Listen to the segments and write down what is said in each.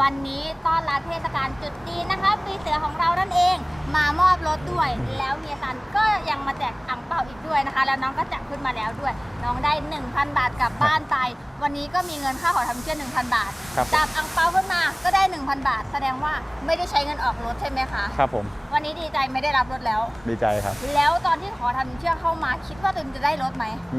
วันนี้ต้อนรับเทศกาลจุดจีนนะคะปีเสือของเรานั่นเอง มามอบรถด้วย แล้วเฮียซันก็ยังมาแจกอ่งเปาอีกด้วยนะคะ แล้วน้องก็แจกขึ้นมาแล้วด้วย น้องได้ 1,000 บาทกลับบ้านไป วันนี้ก็มีเงินค่าขอทำเชื่อ1,000 บาทครับ จับอ่งเปาขึ้นมาก็ได้ 1,000 บาท แสดงว่าไม่ได้ใช้เงินออกรถใช่ไหมคะครับผมวันนี้ดีใจไม่ได้รับรถแล้ว ดีใจครับ แล้วตอนที่ขอทำเชื่อเข้ามาคิดว่าตัวเองจะได้รถไหม ไ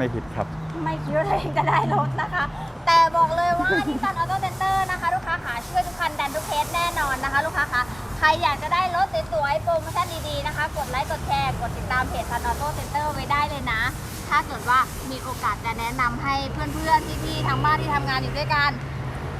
ม่ผิดครับ ไม่คิดว่าตัวเองจะได้รถนะคะ แต่ บอกเลยว่านิสสันออโต้เซ็นเตอร์นะคะ ลูกค้าขาช่วยทุกคันดันทุกเคสแน่นอนนะคะ ลูกค้าคะใครอยากจะได้รถสวยๆโปรโมชั่นดีๆนะคะ กดไลค์กดแชร์กดติดตามเพจซันออโต้เซ็นเตอร์ไว้ได้เลยนะ ถ้าเกิดว่ามีโอกาสจะแนะนำให้เพื่อนๆพี่ๆทางบ้านที่ทำงานอยู่ด้วยกัน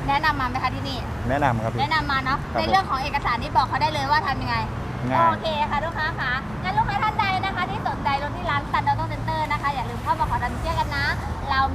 แนะนำมาไหมคะที่นี่ แนะนำครับพี่ แนะนำมาเนาะครับในเรื่องของเอกสารที่บอกเขาได้เลยว่าทำยังไง ง่าย โอเคค่ะลูกค้าค่ะงั้นลูกค้าท่านใด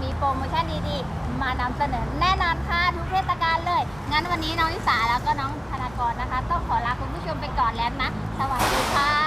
มีโปรโมชั่นดีๆ มานำเสนอแน่นอนค่ะทุกเทศกาลเลย งั้นวันนี้น้องนิสาแล้วก็น้องธนากรนะคะ ต้องขอลาคุณผู้ชมไปก่อนแล้วนะ สวัสดีค่ะ